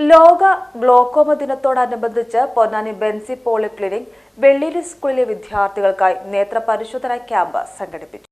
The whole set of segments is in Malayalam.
ലോക ഗ്ലോക്കോമ ദിനത്തോടനുബന്ധിച്ച് പൊന്നാനി ബെൻസി പോളിക്ലിനിക് വെള്ളിരി സ്കൂളിലെ വിദ്യാർത്ഥികൾക്കായി നേത്ര പരിശോധന ക്യാമ്പ് സംഘടിപ്പിച്ചു.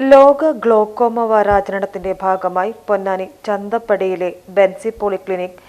ലോക ഗ്ലോക്കോമ വാരാചരണത്തിന്റെ ഭാഗമായി പൊന്നാനി ചന്തപ്പടിയിലെ ബെൻസി പോളിക്ലിനിക്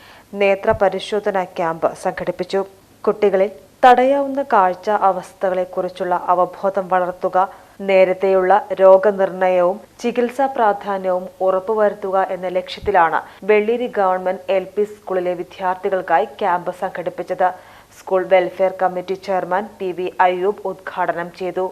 നേത്ര പരിശോധന ക്യാമ്പ് സംഘടിപ്പിച്ചു. കുട്ടികളിൽ തടയാവുന്ന കാഴ്ച അവസ്ഥകളെക്കുറിച്ചുള്ള അവബോധം വളർത്തുക നേരത്തെയുള്ള രോഗനിർണയവും ചികിത്സാ പ്രാധാന്യവും ഉറപ്പുവരുത്തുക എന്ന ലക്ഷ്യത്തിലാണ് വെള്ളിരി ഗവൺമെന്റ് എൽ പി സ്കൂളിലെ വിദ്യാർത്ഥികൾക്കായി ക്യാമ്പ് സംഘടിപ്പിച്ചത്. School welfare committee chairman P V Ayyub ഉദ്ഘാടനം ചെയ്തു.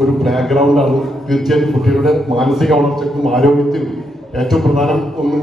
ഒരു ആണ്. തീർച്ചയായിട്ടും കുട്ടികളുടെ മാനസിക വളർച്ചക്കും ആരോഗ്യത്തിനും ഏറ്റവും പ്രധാനം ഒന്ന്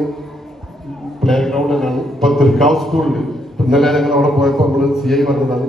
പ്ലേ ഗ്രൗണ്ട് തന്നെയാണ്. ഇപ്പൊ തൃക്കാവ് സ്കൂളിൽ ഇന്നലെ ഞങ്ങൾ അവിടെ പോയപ്പോൾ നമ്മൾ സി ഐ പറഞ്ഞതാണ്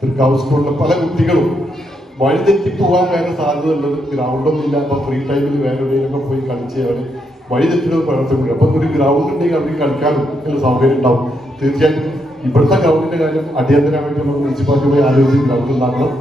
തൃക്കാവ് സ്കൂളിലെ പല കുട്ടികളും വഴിതെറ്റി പോകാൻ വേറെ സാധ്യത ഉള്ളത് ഗ്രൗണ്ടൊന്നും ഇല്ല അപ്പൊ ഫ്രീ ടൈമിൽ വേറെ എവിടെയെങ്കിലും പോയി കളിച്ച് അവർ വഴിതെറ്റുന്നത് പ്രവർത്തനമില്ല അപ്പൊ ഒരു ഗ്രൗണ്ട് ഉണ്ടെങ്കിൽ അവർക്ക് കളിക്കാനും സൗകര്യം ഉണ്ടാവും. തീർച്ചയായിട്ടും ഇവിടുത്തെ ഗ്രൗണ്ടിന്റെ കാര്യം അടിയന്തരമായിട്ട് നമ്മൾ മുനിസിപ്പാലിറ്റി ആലോചിച്ച് ഗ്രൗണ്ട് ഉണ്ടാക്കണം.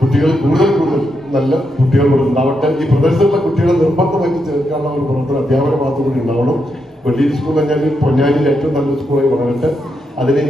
കുട്ടികൾ കൂടുതൽ കൂടുതൽ നല്ല കുട്ടികൾ ഇവിടെ ഉണ്ടാവട്ടെ. ഈ പ്രദേശത്തുള്ള കുട്ടികളെ നിർബന്ധമായിട്ട് ചേർക്കാനുള്ള ഒരു പ്രവർത്തനം അധ്യാപന ഭാഗത്തുകൂടി ഉണ്ടാവണം. വലിയൊരു സ്കൂൾ കഴിഞ്ഞാൽ പൊന്നാനിയിൽ ഏറ്റവും നല്ല സ്കൂളായി വളരട്ടെ അതിന്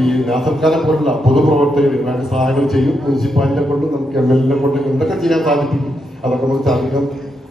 ഈ നാസർക്കാരെ പോലുള്ള പൊതുപ്രവർത്തകർ വേണ്ട സഹായങ്ങൾ ചെയ്യും. മുനിസിപ്പാലിറ്റിയെ കൊണ്ട് നമുക്ക് എം എൽ എ കൊണ്ട് എന്തൊക്കെ ചെയ്യാൻ സാധിക്കും അതൊക്കെ നമുക്ക് സാധിക്കാൻ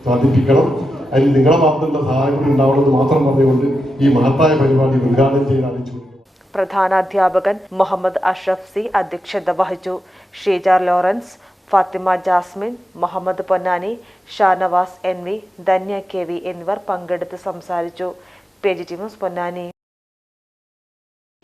സാധിപ്പിക്കണം അതിൽ നിങ്ങളെ ഭാഗത്തുള്ള സഹായങ്ങൾ ഉണ്ടാവണമെന്ന് മാത്രം പറഞ്ഞുകൊണ്ട് ഈ മഹത്തായ പരിപാടി ഉദ്ഘാടനം ചെയ്ത് അറിയിച്ചു. പ്രധാനാധ്യാപകൻ മുഹമ്മദ് അഷ്റഫ് സി അധ്യക്ഷത വഹിച്ചു. Sheejar Lawrence Fathima Jasmin Muhammad Ponnani Shanavas N V Dhanya K V എന്നിവർ പങ്കെടുത്ത് സംസാരിച്ചു. P G T Ponnani.